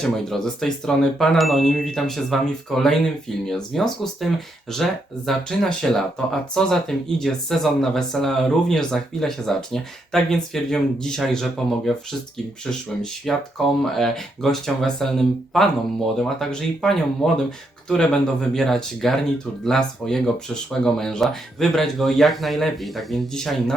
Cześć moi drodzy, z tej strony Pan Anonim, witam się z Wami w kolejnym filmie. W związku z tym, że zaczyna się lato, a co za tym idzie, sezon na wesela również za chwilę się zacznie, tak więc stwierdziłem dzisiaj, że pomogę wszystkim przyszłym świadkom, e, gościom weselnym, panom młodym, a także i paniom młodym, które będą wybierać garnitur dla swojego przyszłego męża, wybrać go jak najlepiej. Tak więc dzisiaj na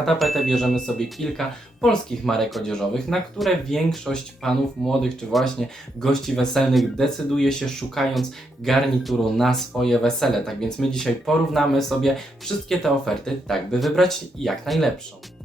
tapetę bierzemy sobie kilka polskich marek odzieżowych, na które większość panów młodych czy właśnie gości weselnych decyduje się szukając garnituru na swoje wesele. Tak więc my dzisiaj porównamy sobie wszystkie te oferty, tak by wybrać jak najlepszą.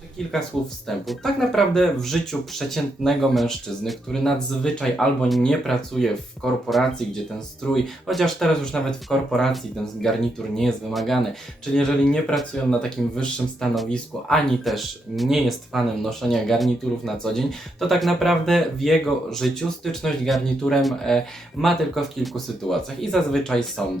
Kilka słów wstępu. Tak naprawdę w życiu przeciętnego mężczyzny, który nadzwyczaj albo nie pracuje w korporacji, gdzie ten strój, chociaż teraz już nawet w korporacji ten garnitur nie jest wymagany, czyli jeżeli nie pracują na takim wyższym stanowisku, ani też nie jest fanem noszenia garniturów na co dzień, to tak naprawdę w jego życiu styczność garniturem e, ma tylko w kilku sytuacjach i zazwyczaj są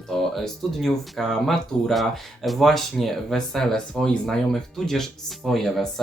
to e, studniówka, matura, e, właśnie wesele swoich znajomych, tudzież swoje wesele,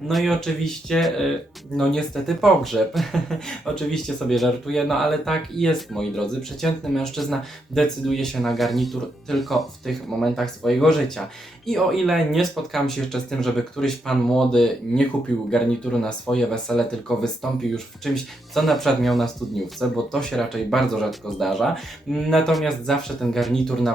no i oczywiście, e, no niestety pogrzeb. oczywiście sobie żartuję, no ale tak jest, moi drodzy. Przeciętny mężczyzna decyduje się na garnitur tylko w tych momentach swojego życia. I o ile nie spotkałem się jeszcze z tym, żeby któryś pan młody nie kupił garnituru na swoje wesele, tylko wystąpił już w czymś, co na przykład miał na studniówce, bo to się raczej bardzo rzadko zdarza. Natomiast zawsze ten garnitur na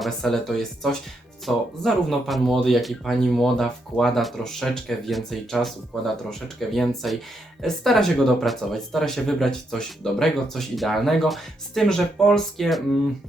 wesele to jest coś, co zarówno pan młody, jak i pani młoda wkłada troszeczkę więcej czasu, wkłada troszeczkę więcej, e, stara się go dopracować, stara się wybrać coś dobrego, coś idealnego, z tym, że polskie. Mm,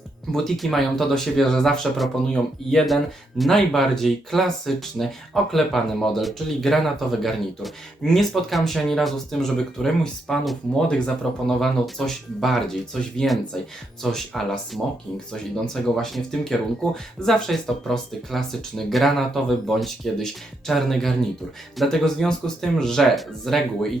Butiki mają to do siebie, że zawsze proponują jeden najbardziej klasyczny, oklepany model, czyli granatowy garnitur. Nie spotkałem się ani razu z tym, żeby któremuś z panów młodych zaproponowano coś bardziej, coś więcej, coś a la smoking, coś idącego właśnie w tym kierunku. Zawsze jest to prosty, klasyczny, granatowy bądź kiedyś czarny garnitur. Dlatego w związku z tym, że z reguły i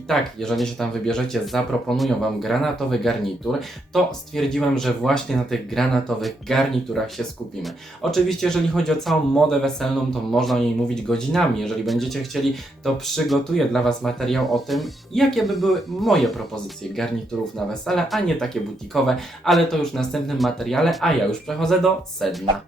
tak, jeżeli się tam wybierzecie, zaproponują wam granatowy garnitur, to stwierdziłem, że właśnie na tych granatowych garniturach się skupimy. Oczywiście, jeżeli chodzi o całą modę weselną, to można o niej mówić godzinami. Jeżeli będziecie chcieli, to przygotuję dla Was materiał o tym, jakie by były moje propozycje garniturów na wesele, a nie takie butikowe, ale to już w następnym materiale, a ja już przechodzę do sedna.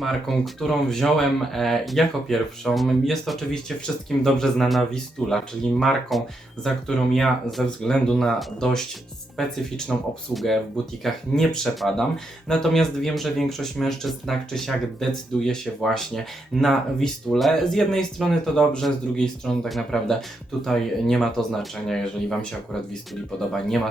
Marką, którą wziąłem e, jako pierwszą, jest oczywiście wszystkim dobrze znana Wistula, czyli marką, za którą ja ze względu na dość specyficzną obsługę w butikach nie przepadam. Natomiast wiem, że większość mężczyzn tak czy siak decyduje się właśnie na Wistulę. Z jednej strony to dobrze, z drugiej strony tak naprawdę tutaj nie ma to znaczenia. Jeżeli Wam się akurat Wistuli podoba, nie ma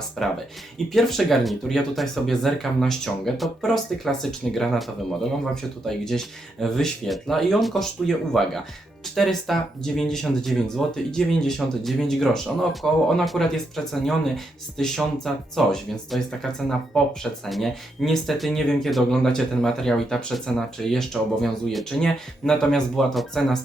sprawy. I pierwszy garnitur, ja tutaj sobie zerkam na ściągę, to prosty, klasyczny granatowy model. On Wam się tutaj gdzieś wyświetla i on kosztuje, uwaga, 499 zł i 99 groszy. On, około, on akurat jest przeceniony z 1000 coś, więc to jest taka cena po przecenie. Niestety nie wiem kiedy oglądacie ten materiał i ta przecena czy jeszcze obowiązuje czy nie, natomiast była to cena z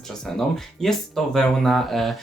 przeceną. Jest to wełna e,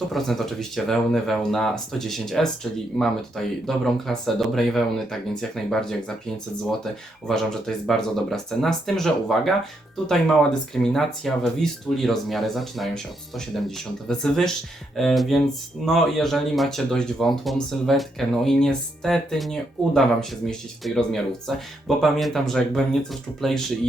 100% oczywiście wełny, wełna 110S, czyli mamy tutaj dobrą klasę, dobrej wełny, tak więc jak najbardziej jak za 500 zł uważam, że to jest bardzo dobra scena. Z tym, że uwaga, tutaj mała dyskryminacja, we Wistuli rozmiary zaczynają się od 170 wzwyż, e, więc no jeżeli macie dość wątłą sylwetkę, no i niestety nie uda Wam się zmieścić w tej rozmiarówce, bo pamiętam, że jak byłem nieco szczuplejszy i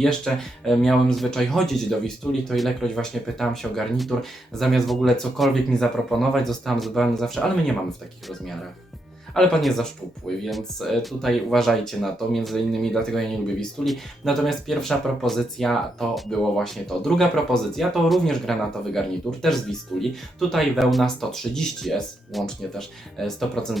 jeszcze e, miałem zwyczaj chodzić do Wistuli, to ilekroć właśnie pytałem się o garnitur, zamiast w ogóle cokolwiek mi zaproponować, zostałem zadbany zawsze, ale my nie mamy w takich rozmiarach. Ale pan jest za szczupły, więc e, tutaj uważajcie na to, między innymi dlatego ja nie lubię Wistuli. Natomiast pierwsza propozycja to było właśnie to. Druga propozycja to również granatowy garnitur, też z Wistuli. Tutaj wełna 130S, łącznie też e, 100%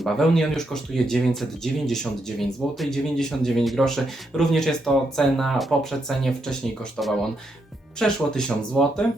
bawełny i on już kosztuje 999 zł i 99 groszy. Również jest to cena po przecenie, wcześniej kosztował on przeszło 1000 zł.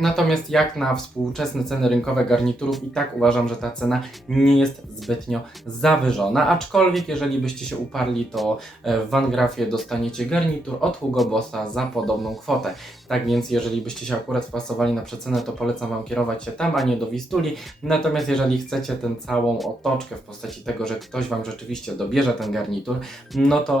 Natomiast jak na współczesne ceny rynkowe garniturów i tak uważam, że ta cena nie jest zbytnio zawyżona, aczkolwiek jeżeli byście się uparli, to e, w Vangrafie dostaniecie garnitur od Hugo Bossa za podobną kwotę. Tak więc jeżeli byście się akurat wpasowali na przecenę, to polecam Wam kierować się tam, a nie do Wistuli. Natomiast jeżeli chcecie tę całą otoczkę w postaci tego, że ktoś Wam rzeczywiście dobierze ten garnitur, no to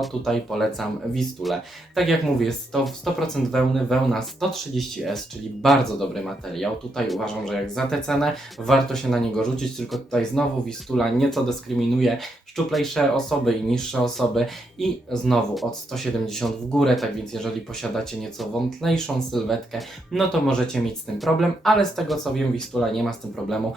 tutaj polecam Wistulę. Tak jak mówię, jest to w 100% wełny, wełna 130S, czyli bardzo dobra dobry materiał. Tutaj uważam, że jak za tę cenę warto się na niego rzucić, tylko tutaj znowu Wistula nieco dyskryminuje szczuplejsze osoby i niższe osoby i znowu od 170 w górę, tak więc jeżeli posiadacie nieco wątlejszą sylwetkę, no to możecie mieć z tym problem, ale z tego co wiem Wistula nie ma z tym problemu,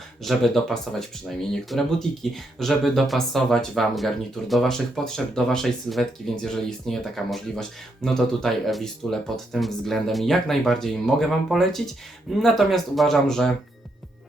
żeby dopasować przynajmniej niektóre butiki, żeby dopasować Wam garnitur do Waszych potrzeb, do Waszej sylwetki, więc jeżeli istnieje taka możliwość, no to tutaj e, Wistulę pod tym względem jak najbardziej mogę Wam polecić. Natomiast uważam, że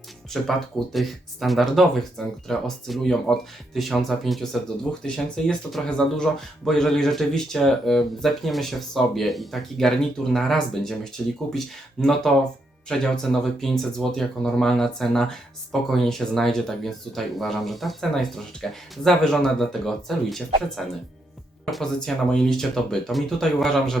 w przypadku tych standardowych cen, które oscylują od 1500 do 2000, jest to trochę za dużo, bo jeżeli rzeczywiście y, zepniemy się w sobie i taki garnitur na raz będziemy chcieli kupić, no to przedział cenowy 500 zł jako normalna cena spokojnie się znajdzie, tak więc tutaj uważam, że ta cena jest troszeczkę zawyżona, dlatego celujcie w przeceny. Propozycja na mojej liście to Bytom i tutaj uważam, że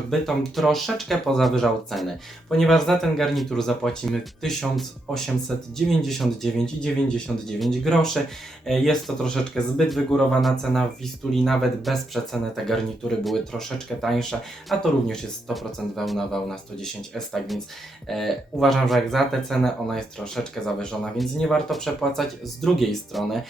Bytom troszeczkę pozawyżał ceny, ponieważ za ten garnitur zapłacimy 1899,99 groszy. E, Jest to troszeczkę zbyt wygórowana cena w Wistuli, nawet bez przeceny te garnitury były troszeczkę tańsze, a to również jest 100% wełna, wełna 110S, tak więc e, uważam, że jak za tę cenę ona jest troszeczkę zawyżona, więc nie warto przepłacać. Z drugiej strony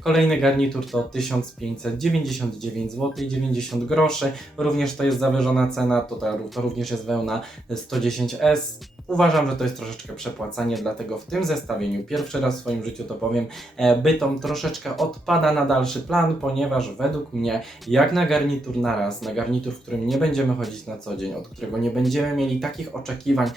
kolejny garnitur to 1599 zł 90 groszy, również to jest zawyżona cena, to, to, również jest wełna 110S. Uważam, że to jest troszeczkę przepłacanie, dlatego w tym zestawieniu pierwszy raz w swoim życiu to powiem, e, Bytom troszeczkę odpada na dalszy plan, ponieważ według mnie jak na garnitur na raz, na garnitur, w którym nie będziemy chodzić na co dzień, od którego nie będziemy mieli takich oczekiwań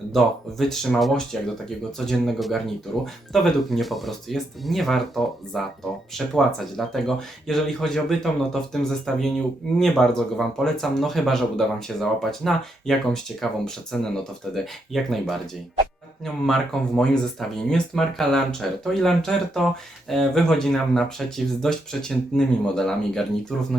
do wytrzymałości, jak do takiego codziennego garnituru, to według mnie po prostu jest nie warto za to przepłacać. Dlatego jeżeli chodzi o Bytom, no to w tym zestawieniu nie bardzo go Wam polecam, no chyba, że uda Wam się załapać na jakąś ciekawą przecenę, no to wtedy jak najbardziej. Ostatnią marką w moim zestawieniu jest marka Lancerto i Lancerto e, wychodzi nam naprzeciw z dość przeciętnymi modelami garniturów. No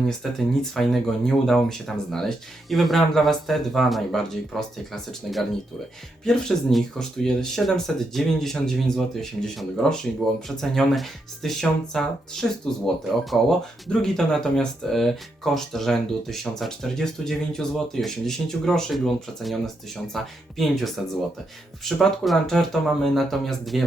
niestety nic fajnego nie udało mi się tam znaleźć i wybrałem dla Was te dwa najbardziej proste i klasyczne garnitury. Pierwszy z nich kosztuje 799 zł 80 groszy i był on przeceniony z 1300 zł około. Drugi to natomiast e, koszt rzędu 1049 zł 80 groszy i był on przeceniony z 1500 zł. W przypadku Lancerto mamy natomiast dwie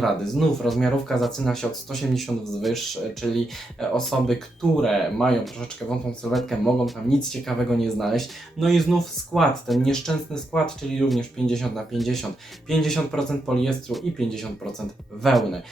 wady. Znów rozmiarówka zaczyna się od 180 wzwyż, e, czyli e, osoby, które mają troszeczkę wątłą sylwetkę, mogą tam nic ciekawego nie znaleźć. No i znów skład, ten nieszczęsny skład, czyli również 50 na 50. 50% poliestru i 50% wełny.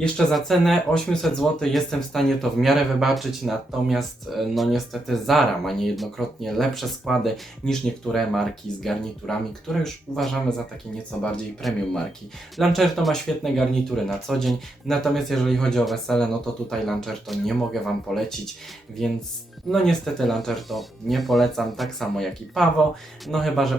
Jeszcze za cenę 800 zł jestem w stanie to w miarę wybaczyć, natomiast e, no niestety Zara ma niejednokrotnie lepsze składy niż niektóre marki z garniturami, które już uważamy za takie nieco bardziej premium marki. Lancerto ma świetne garnitury na co dzień, natomiast jeżeli chodzi o wesele, no to tutaj Lancerto nie mogę Wam polecić, więc no niestety Lancerto nie polecam, tak samo jak i Pawo, no chyba, że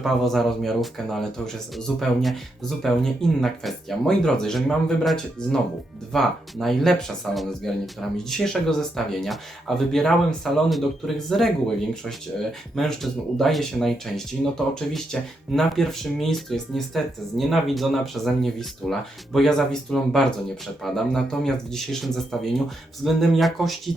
Pawo za rozmiarówkę, no ale to już jest zupełnie, zupełnie inna kwestia. Moi drodzy, jeżeli mam wybrać znowu dwa najlepsze salony z garniturami dzisiejszego zestawienia, a wybierałem salony, do których z reguły większość e, mężczyzn udaje się najczęściej, no to oczywiście na pierwszym miejscu jest niestety znienawidzona przeze mnie Wistula, bo ja za Wistulą bardzo nie przepadam, natomiast w dzisiejszym zestawieniu względem jakości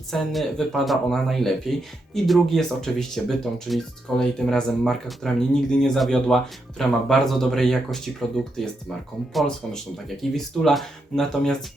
ceny wypada ona najlepiej i drugi jest oczywiście Bytom, czyli z kolei tym razem marka, która mnie nigdy nie zawiodła, która ma bardzo dobrej jakości produkty, jest marką polską, zresztą tak jak i Wistula, natomiast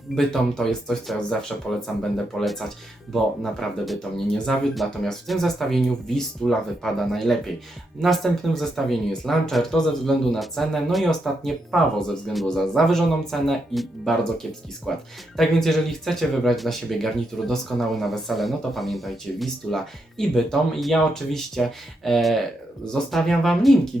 Bytom to jest coś, co ja zawsze polecam, będę polecać, bo naprawdę Bytom mnie nie zawiódł, natomiast w tym zestawieniu Wistula wypada najlepiej. W następnym zestawieniu jest Launcher, to ze względu na cenę, no i ostatnie Pawo ze względu za zawyżoną cenę i bardzo kiepski skład. Tak więc jeżeli chcecie wybrać dla siebie garnitur doskonały na wesele, no to pamiętajcie Wistula i Bytom. Ja oczywiście e, zostawiam Wam linki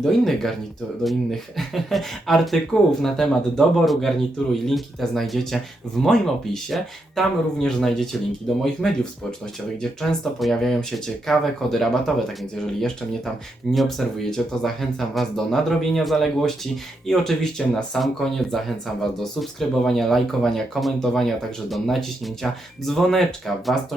do innych garnitur, do innych artykułów na temat doboru garnituru i linki te znajdziecie w moim opisie. Tam również znajdziecie linki do moich mediów społecznościowych, gdzie często pojawiają się ciekawe kody rabatowe. Tak więc jeżeli jeszcze mnie tam nie obserwujecie, to zachęcam Was do nadrobienia zaległości i oczywiście na sam koniec zachęcam Was do subskrybowania, lajkowania, komentowania, także do naciśnięcia dzwoneczka. Was to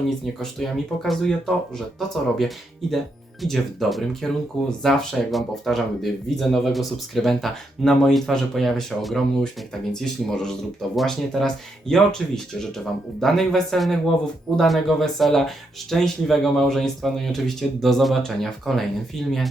nic nie kosztuje, mi pokazuje to, że to co robię idę idzie w dobrym kierunku. Zawsze, jak Wam powtarzam, gdy widzę nowego subskrybenta, na mojej twarzy pojawia się ogromny uśmiech, tak więc jeśli możesz, zrób to właśnie teraz. Ja oczywiście życzę Wam udanych weselnych łowów, udanego wesela, szczęśliwego małżeństwa, no i oczywiście do zobaczenia w kolejnym filmie.